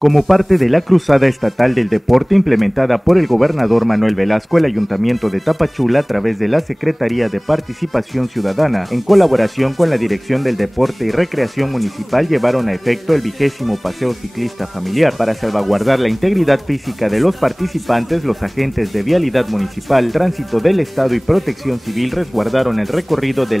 Como parte de la Cruzada Estatal del Deporte implementada por el gobernador Manuel Velasco, el Ayuntamiento de Tapachula, a través de la Secretaría de Participación Ciudadana, en colaboración con la Dirección del Deporte y Recreación Municipal, llevaron a efecto el vigésimo paseo ciclista familiar. Para salvaguardar la integridad física de los participantes, los agentes de Vialidad Municipal, Tránsito del Estado y Protección Civil resguardaron el recorrido del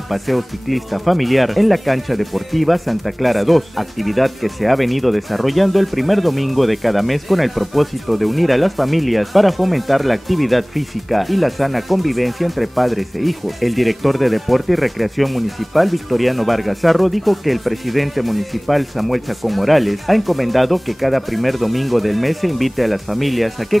paseo ciclista familiar en la cancha deportiva Santa Clara 2, actividad que se ha venido desarrollando el primer domingo de cada mes con el propósito de unir a las familias para fomentar la actividad física y la sana convivencia entre padres e hijos. El director de Deporte y Recreación Municipal, Victoriano Vargas Arro, dijo que el presidente municipal, Samuel Chacón Morales, ha encomendado que cada primer domingo del mes se invite a las familias a que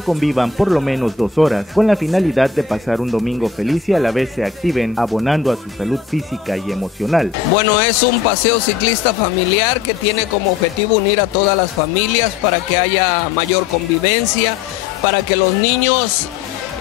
convivan por lo menos dos horas, con la finalidad de pasar un domingo feliz y a la vez se activen abonando a su salud física y emocional. Bueno, es un paseo ciclista familiar que tiene como objetivo unir a todas las familias para que haya mayor convivencia, para que los niños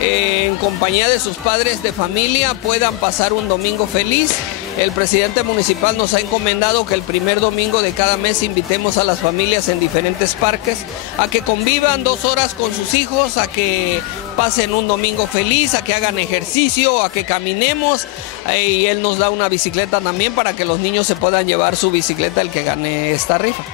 eh, en compañía de sus padres de familia puedan pasar un domingo feliz. El presidente municipal nos ha encomendado que el primer domingo de cada mes invitemos a las familias en diferentes parques a que convivan dos horas con sus hijos, a que pasen un domingo feliz, a que hagan ejercicio, a que caminemos eh, y él nos da una bicicleta también para que los niños se puedan llevar su bicicleta el que gane esta rifa.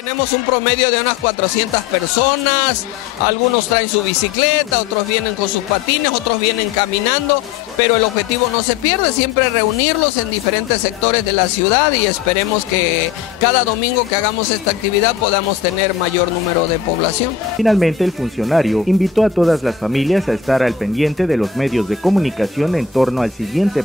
Tenemos un promedio de unas 400 personas, algunos traen su bicicleta, otros vienen con sus patines, otros vienen caminando, pero el objetivo no se pierde, siempre reunirlos en diferentes sectores de la ciudad y esperemos que cada domingo que hagamos esta actividad podamos tener mayor número de población. Finalmente, el funcionario invitó a todas las familias a estar al pendiente de los medios de comunicación en torno al siguiente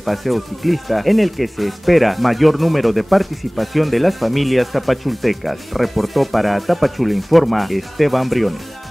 paseo ciclista en el que se espera mayor número de participación de las familias tapachultecas. Reportó para Tapachula Informa Esteban Briones.